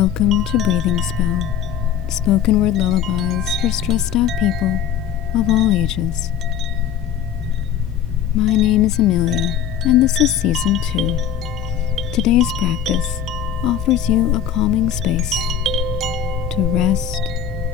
Welcome to Breathing Spell, spoken word lullabies for stressed out people of all ages. My name is Amelia, and this is Season 2. Today's practice offers you a calming space to rest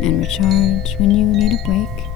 and recharge when you need a break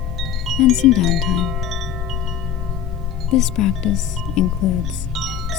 and some downtime. This practice includes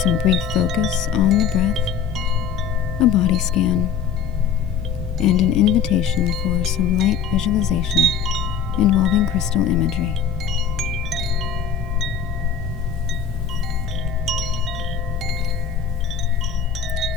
some brief focus on the breath, a body scan, and an invitation for some light visualization involving crystal imagery.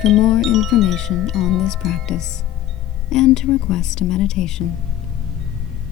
For more information on this practice and to request a meditation,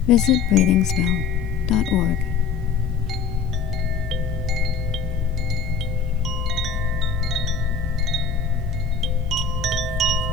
visit breathingspell.org.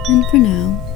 And for now,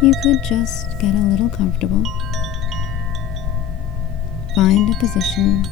you could just get a little comfortable. Find a position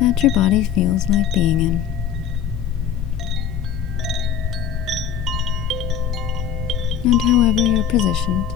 that your body feels like being in. And however you're positioned,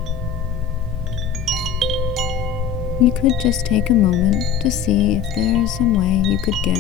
you could just take a moment to see if there's some way you could get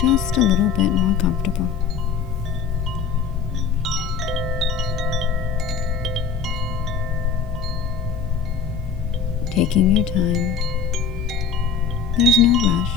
just a little bit more comfortable. Taking your time. There's no rush.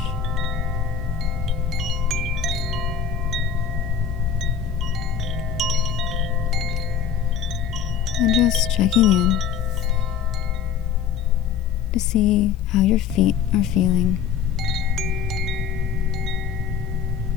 And just checking in to see how your feet are feeling.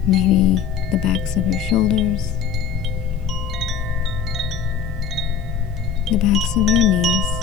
Maybe the backs of your shoulders, the backs of your knees.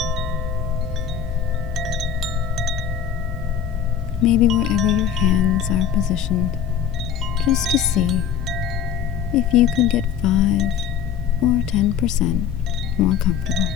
Maybe wherever your hands are positioned, just to see if you could get 5 or 10% more comfortable.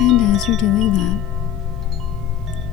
And as you're doing that,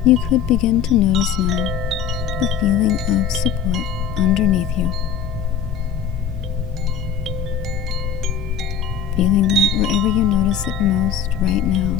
you could begin to notice now the feeling of support underneath you. Feeling that wherever you notice it most right now.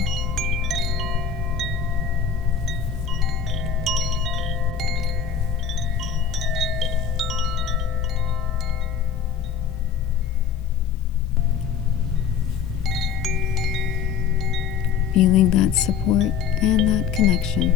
Feeling that support and that connection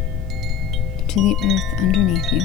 to the earth underneath you,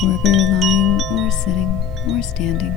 wherever you're lying or sitting or standing.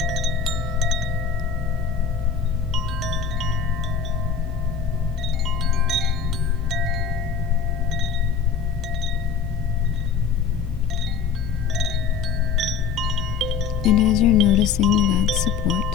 And as you're noticing that support,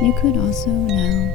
you could also now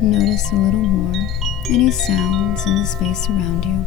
notice a little more any sounds in the space around you.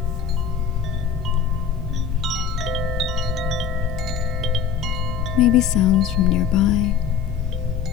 Maybe sounds from nearby,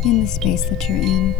in the space that you're in.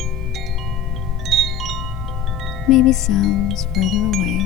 Maybe sounds further away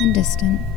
and distant.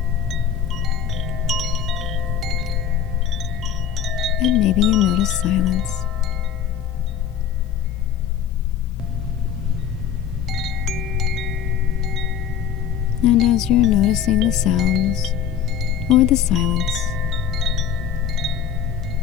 And maybe you notice silence. And as you're noticing the sounds or the silence,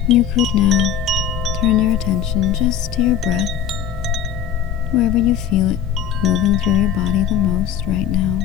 you could now turn your attention just to your breath, wherever you feel it moving through your body the most right now.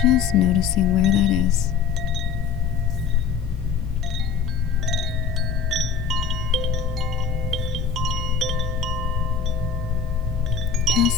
Just noticing where that is.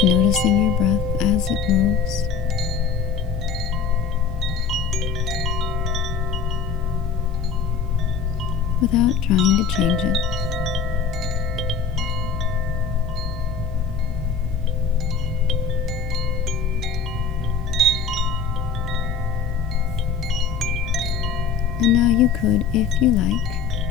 Just noticing your breath as it moves. Without trying to change it. And now you could, if you like,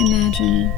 imagine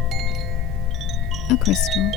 a crystal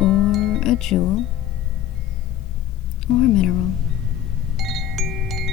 or a jewel or mineral.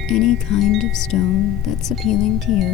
Any kind of stone that's appealing to you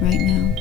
right now.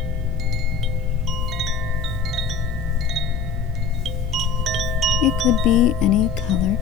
It could be any color,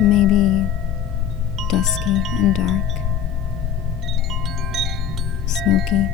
maybe dusky and dark, smoky,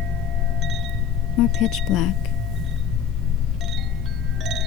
or pitch black,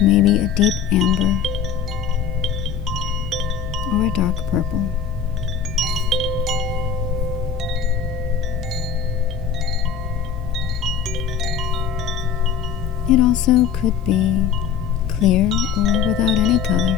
maybe a deep amber or a dark purple. It also could be clear or without any color.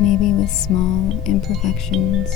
Maybe with small imperfections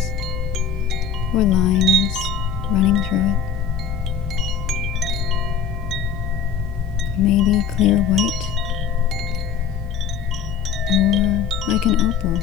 or lines running through it. Maybe clear white or like an opal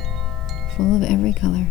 full of every color.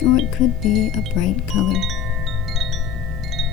or it could be a bright color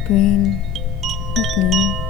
green or blue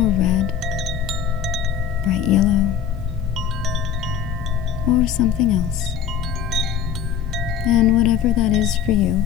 or red, bright yellow, or something else. And whatever that is for you,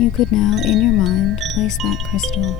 you could now in your mind place that crystal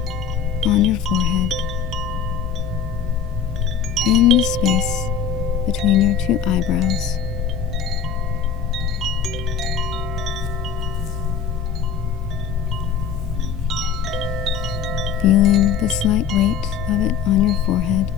on your forehead in the space between your two eyebrows. feeling the slight weight of it on your forehead.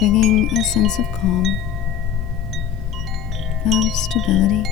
Bringing a sense of calm, of stability,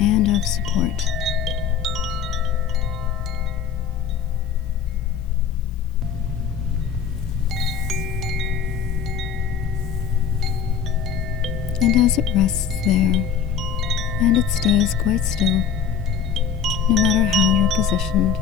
and of support. And as it rests there, and it stays quite still, no matter how you're positioned.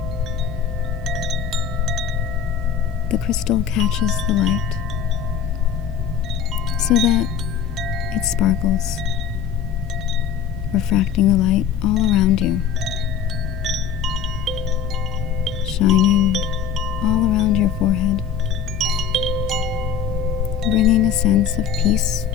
The crystal catches the light so that it sparkles, refracting the light all around you, shining all around your forehead, bringing a sense of peace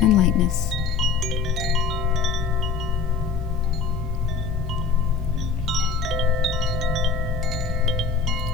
and lightness.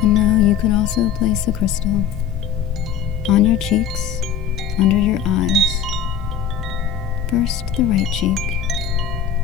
And now you can also place a crystal on your cheeks, under your eyes. First, the right cheek,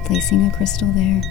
placing a crystal there.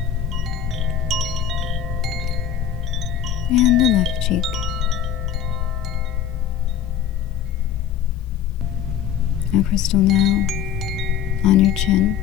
And the left cheek. A crystal now on your chin.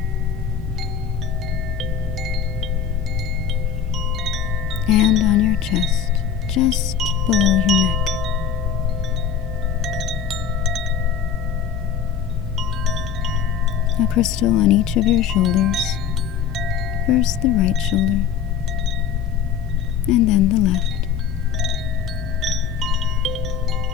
And on your chest just below your neck. A crystal on each of your shoulders. First the right shoulder, and then the left.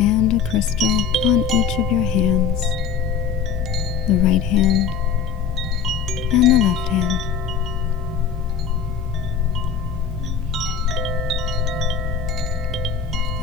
And a crystal on each of your hands the right hand and the left hand.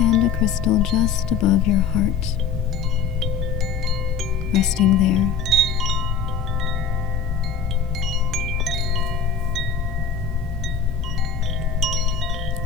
and a crystal just above your heart, resting there.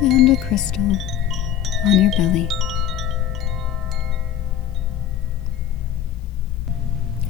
And a crystal on your belly.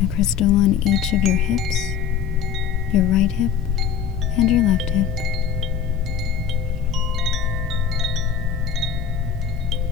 A crystal on each of your hips, your right hip and your left hip.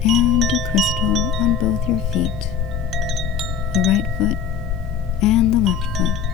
and a crystal on both your feet, the right foot and the left foot.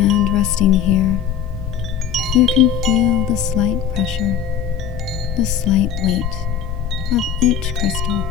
And resting here, you can feel the slight pressure, the slight weight of each crystal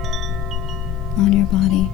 on your body.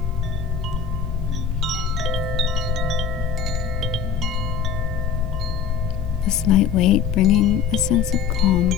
this slight weight bringing a sense of calm,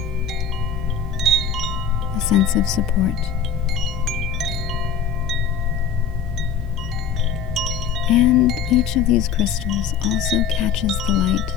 a sense of support. And each of these crystals also catches the light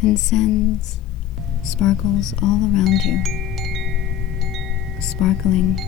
and sends sparkles all around you, sparkling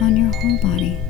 on your whole body,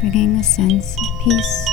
bringing a sense of peace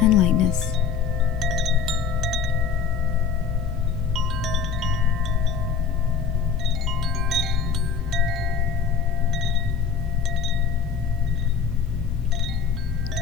and lightness.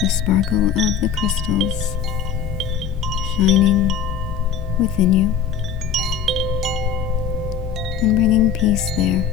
The sparkle of the crystals shining within you and bringing peace there.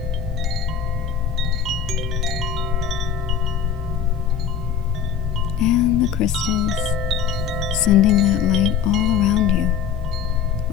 And the crystals sending that light all around you,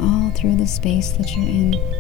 all through the space that you're in.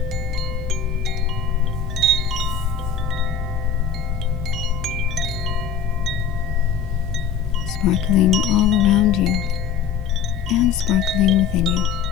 Sparkling all around you and sparkling within you.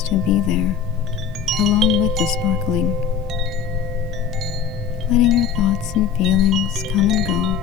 To be there, along with the sparkling. Letting your thoughts and feelings come and go.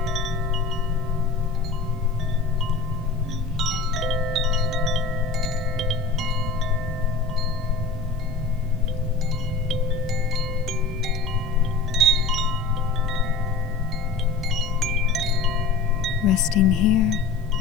Resting here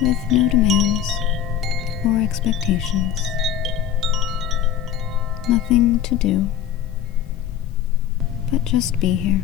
with no demands or expectations. Nothing to do, but just be here.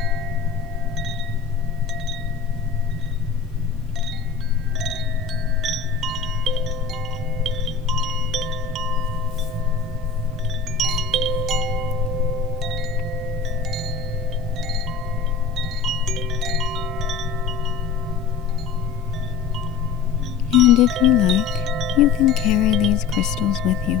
If you like, you can carry these crystals with you,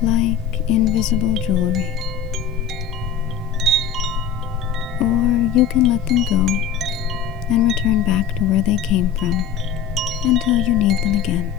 like invisible jewelry. Or you can let them go and return back to where they came from until you need them again.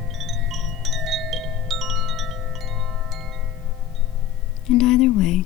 And either way,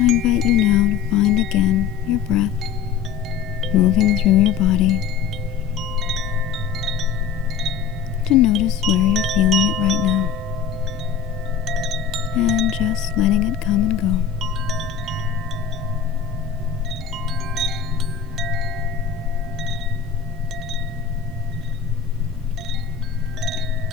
I invite you now to find again your breath moving through your body to notice where you're feeling it right now. And just letting it come and go.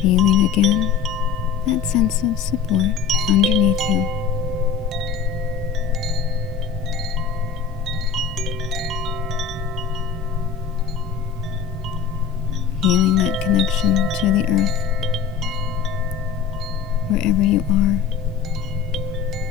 Feeling again that sense of support underneath you. Feeling that connection to the earth wherever you are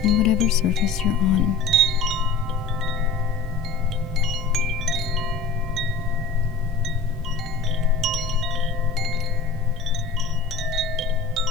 and whatever surface you're on.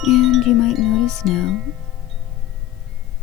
And you might notice now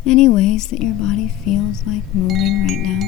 any ways that your body feels like moving right now.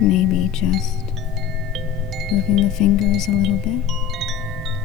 Maybe just moving the fingers a little bit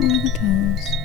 or the toes.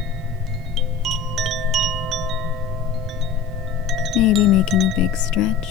Maybe making a big stretch.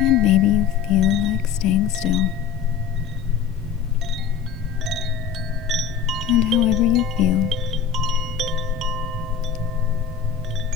And maybe you feel like staying still. And however you feel,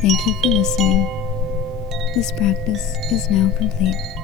Thank you for listening. This practice is now complete.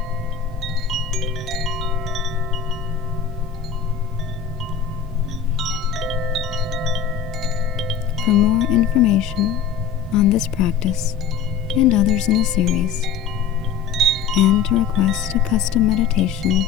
For more information on this practice and others in the series, and to request a custom meditation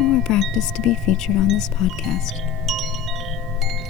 or a practice to be featured on this podcast,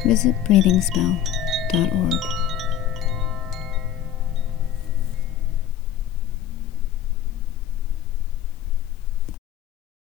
visit breathingspell.org.